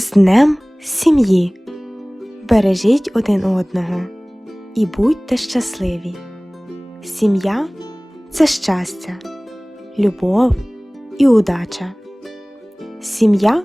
З Днем сім'ї. Бережіть один одного і будьте щасливі. Сім'я це щастя, любов і удача. Сім'я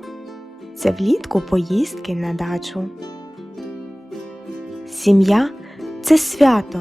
це влітку поїздки на дачу. Сім'я це свято,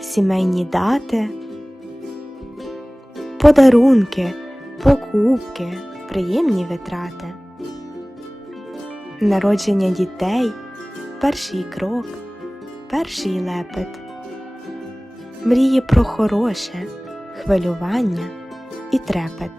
сімейні дати, подарунки, покупки, приємні витрати. Народження дітей, перший крок, перший лепет, мрії про хороше, хвилювання і трепет.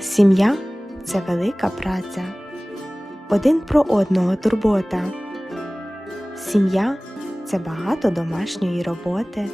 Сім'я це велика праця, один про одного турбота. Сім'я це багато домашньої роботи.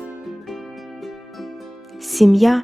Сім'я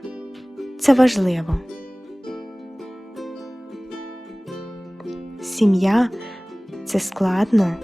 це важливо. Сім'я це складно.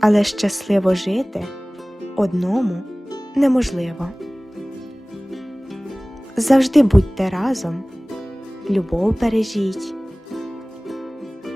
Але щасливо жити одному неможливо. Завжди будьте разом, любов бережіть,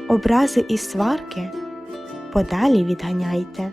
образи і сварки подалі відганяйте.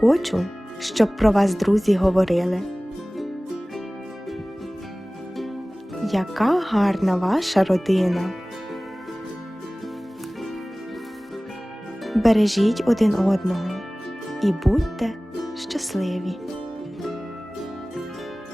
Хочу, щоб про вас друзі говорили. Яка гарна ваша родина. Бережіть один одного і будьте щасливі.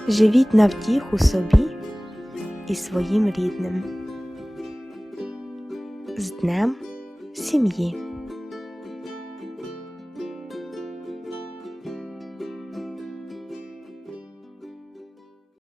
Живіть на втіху собі і своїм рідним. З Днем сім'ї.